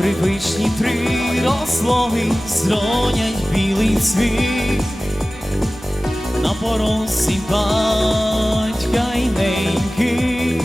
Три вишні, три розлоги зронять білий цвіт на поросі батька й неньки.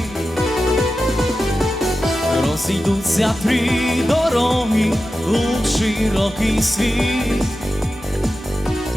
Розійдуться три дороги у широкий світ,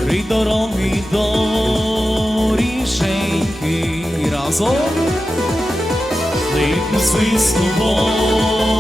три дороги до рішеньки разом. Липну свисну вороного,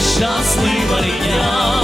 щаслива рідня,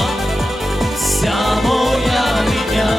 вся моя рідня.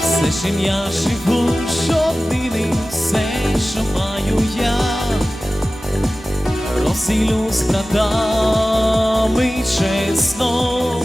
Все, чим я живу щоднини, все, що маю я, розділю з братами чесно.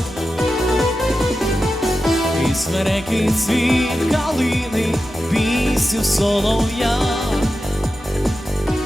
Смереки цвіт калини, пісню солов'я,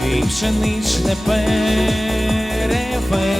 і пшеничне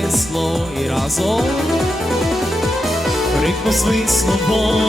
перевесло і разом. Крикну свисну ворог